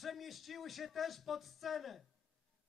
przemieściły się też pod scenę.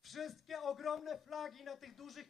Wszystkie ogromne flagi na tych dużych.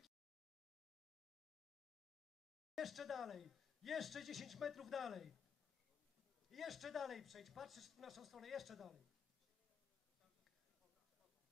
Jeszcze dalej, jeszcze 10 metrów dalej. Jeszcze dalej przejdź, patrzysz w naszą stronę, jeszcze dalej.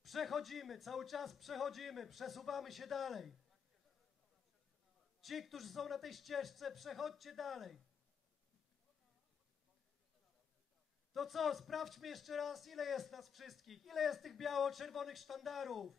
Przechodzimy, cały czas przechodzimy, przesuwamy się dalej. Ci, którzy są na tej ścieżce, przechodźcie dalej. To co, sprawdźmy jeszcze raz, ile jest nas wszystkich, ile jest tych biało-czerwonych sztandarów.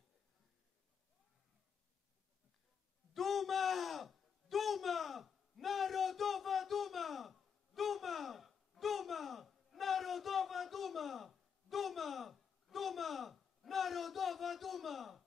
Duma! Duma! Narodowa duma! Duma! Duma! Narodowa duma! Duma! Duma! Narodowa duma!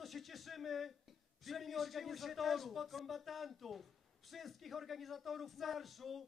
Bardzo się cieszymy przyjmie organizatorów, kombatantów, wszystkich organizatorów marszu,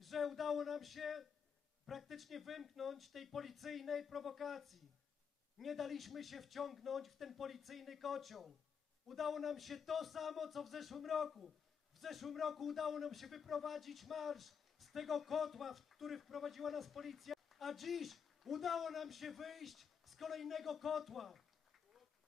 że udało nam się praktycznie wymknąć tej policyjnej prowokacji. Nie daliśmy się wciągnąć w ten policyjny kocioł. Udało nam się to samo, co w zeszłym roku. W zeszłym roku udało nam się wyprowadzić marsz z tego kotła, w który wprowadziła nas policja, a dziś udało nam się wyjść z kolejnego kotła.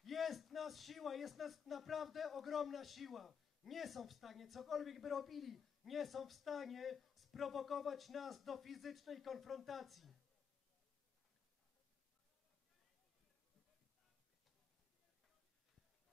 Jest nas siła, jest nas naprawdę ogromna siła. Nie są w stanie, cokolwiek by robili, nie są w stanie sprowokować nas do fizycznej konfrontacji.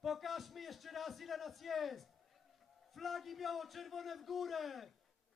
Pokażmy jeszcze raz, ile nas jest. Flagi biało-czerwone w górę.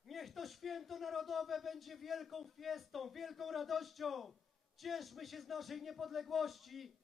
Niech to święto narodowe będzie wielką fiestą, wielką radością. Cieszmy się z naszej niepodległości.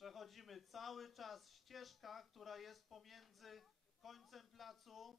Przechodzimy cały czas ścieżka, która jest pomiędzy końcem placu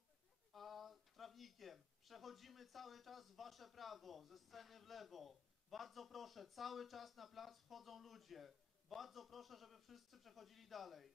a trawnikiem. Przechodzimy cały czas w wasze prawo, ze sceny w lewo. Bardzo proszę, cały czas na plac wchodzą ludzie. Bardzo proszę, żeby wszyscy przechodzili dalej.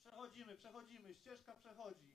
Przechodzimy, przechodzimy, ścieżka przechodzi.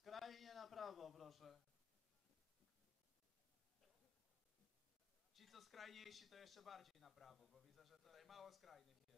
Skrajnie na prawo, proszę. Ci co skrajniejsi to jeszcze bardziej na prawo, bo widzę, że tutaj mało skrajnych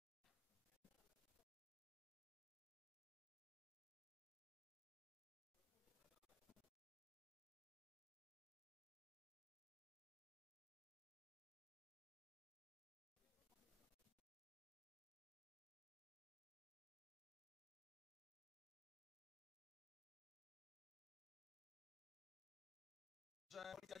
że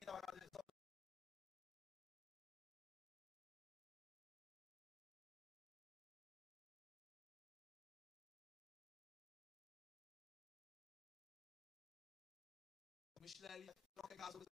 policja nie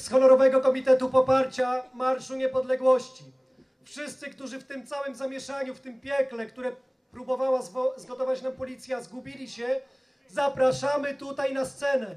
z- Honorowego Komitetu Poparcia Marszu Niepodległości. Wszyscy, którzy w tym całym zamieszaniu, w tym piekle, które próbowała zgotować nam policja, zgubili się, zapraszamy tutaj na scenę.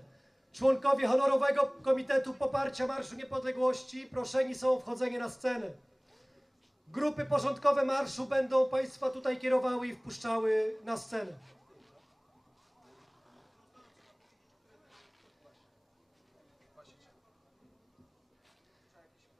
Członkowie Honorowego Komitetu Poparcia Marszu Niepodległości proszeni są o wchodzenie na scenę. Grupy porządkowe marszu będą Państwa tutaj kierowały i wpuszczały na scenę.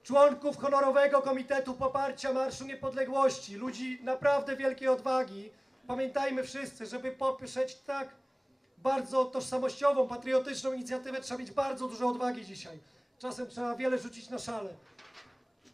Członków Honorowego Komitetu Poparcia Marszu Niepodległości, ludzi naprawdę wielkiej odwagi. Pamiętajmy wszyscy, żeby poprzeć tak bardzo tożsamościową, patriotyczną inicjatywę, trzeba mieć bardzo dużo odwagi dzisiaj. Czasem trzeba wiele rzucić na szale.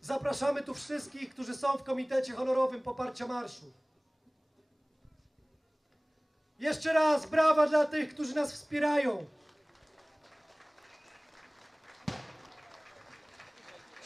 Zapraszamy tu wszystkich, którzy są w Komitecie Honorowym Poparcia Marszu. Jeszcze raz brawa dla tych, którzy nas wspierają.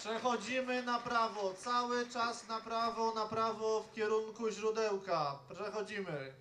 Przechodzimy na prawo, cały czas na prawo, na prawo w kierunku źródełka. Przechodzimy.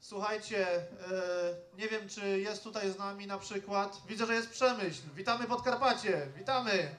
Słuchajcie, e, nie wiem czy jest tutaj z nami na przykład. Widzę, że jest Przemyśl. Witamy Podkarpacie. Witamy.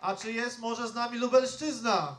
A czy jest może z nami Lubelszczyzna?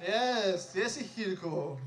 Jest, jest ich kilku.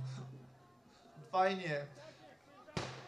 Fajnie.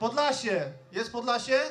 Podlasie. Jest Podlasie?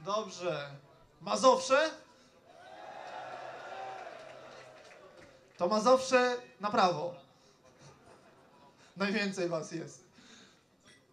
Dobrze. Mazowsze? To Mazowsze na prawo. Najwięcej was jest.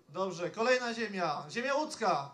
Dobrze, kolejna ziemia. Ziemia łódzka.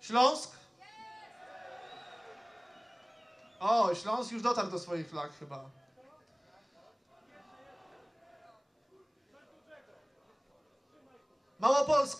Śląsk? O, Śląsk już dotarł do swoich flag chyba.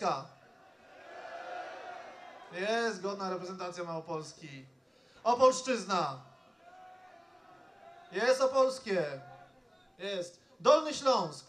Małopolska. Jest godna reprezentacja Małopolski. Opolszczyzna. Jest Opolskie. Jest. Dolny Śląsk.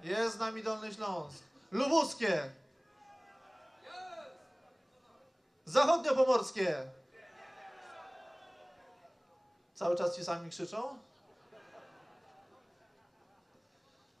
Jest z nami Dolny Śląsk. Lubuskie. Zachodniopomorskie. Cały czas ci sami krzyczą?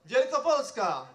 Wielkopolska.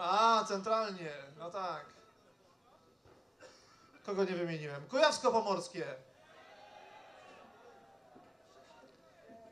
A, centralnie. No tak. Kogo nie wymieniłem? Kujawsko-pomorskie.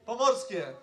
Pomorskie.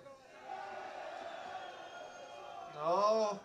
No,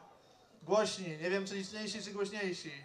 głośni. Nie wiem, czy liczniejsi, czy głośniejsi.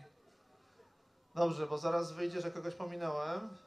Dobrze, bo zaraz wyjdzie, że kogoś pominąłem.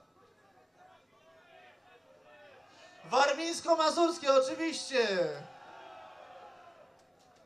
Warmińsko-mazurskie, oczywiście.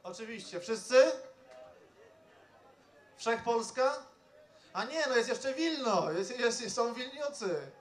Oczywiście. Wszyscy? Wszechpolska? A nie, no jest jeszcze Wilno. Jest, jest, są Wilniucy.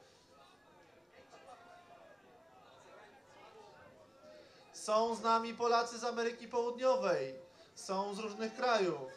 Są z nami Polacy z Ameryki Południowej. Są z różnych krajów.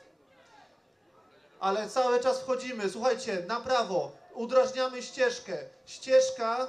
Ale cały czas wchodzimy. Słuchajcie, na prawo. Udrażniamy ścieżkę. Ścieżka.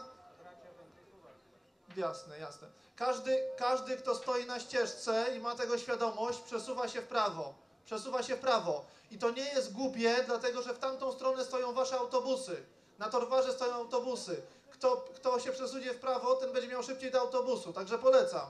Jasne, jasne. Każdy, każdy, kto stoi na ścieżce i ma tego świadomość, przesuwa się w prawo. Przesuwa się w prawo. I to nie jest głupie, dlatego że w tamtą stronę stoją wasze autobusy. Na torwarze stoją autobusy. Kto, kto się przesunie w prawo, ten będzie miał szybciej do autobusu. Także polecam.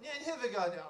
Nie, nie wyganiam.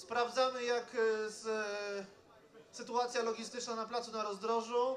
Sprawdzamy, jak e, z, e, sytuacja logistyczna na placu na rozdrożu.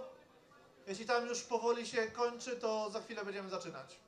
Jeśli tam już powoli się kończy, to za chwilę będziemy zaczynać.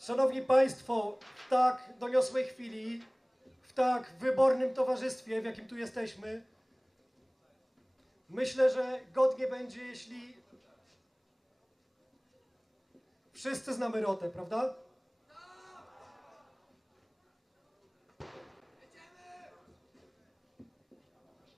Szanowni Państwo, w tak doniosłej chwili, w tak wybornym towarzystwie, w jakim tu jesteśmy, myślę, że godnie będzie, jeśli wszyscy znamy rotę, prawda?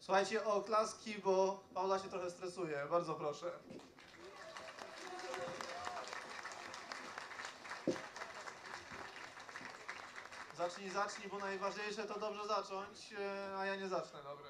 Słuchajcie, o klaski, bo Paula się trochę stresuje. Bardzo proszę. Zacznij, zacznij, bo najważniejsze to dobrze zacząć, e, a ja nie zacznę, dobre.